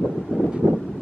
フフフ。